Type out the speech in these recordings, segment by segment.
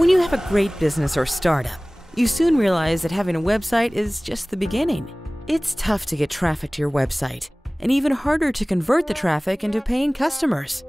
When you have a great business or startup, you soon realize that having a website is just the beginning. It's tough to get traffic to your website, and even harder to convert the traffic into paying customers.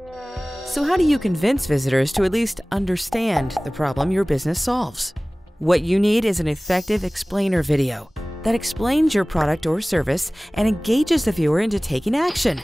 So, how do you convince visitors to at least understand the problem your business solves? What you need is an effective explainer video that explains your product or service and engages the viewer into taking action,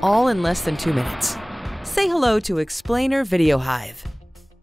all in less than two minutes. Say hello to Explainer Video Hive.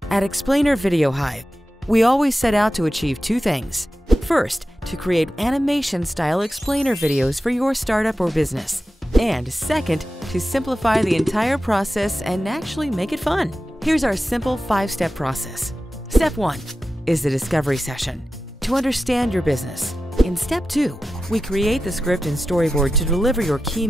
At Explainer Video Hive, we always set out to achieve two things. First, to create animation style explainer videos for your startup or business. And second, to simplify the entire process and actually make it fun. Here's our simple five step process. Step one is the discovery session to understand your business. In step two, we create the script and storyboard to deliver your key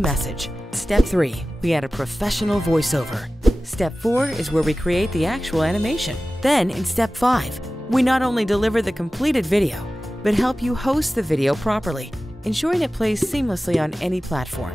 message. Step three, we add a professional voiceover. Step four is where we create the actual animation. Then, in step five, we not only deliver the completed video, but help you host the video properly, ensuring it plays seamlessly on any platform.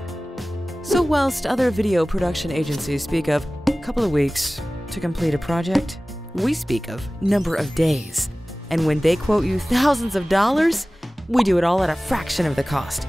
So, whilst other video production agencies speak of a couple of weeks to complete a project, we speak of number of days. And when they quote you thousands of dollars, we do it all at a fraction of the cost.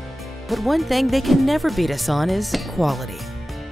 But one thing they can never beat us on is quality.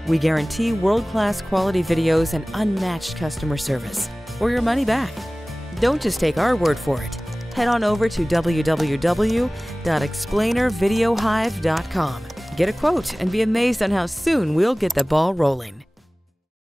We guarantee world class quality videos and unmatched customer service, or your money back. Don't just take our word for it. Head on over to www.explainervideohive.com. Get a quote and be amazed on how soon we'll get the ball rolling.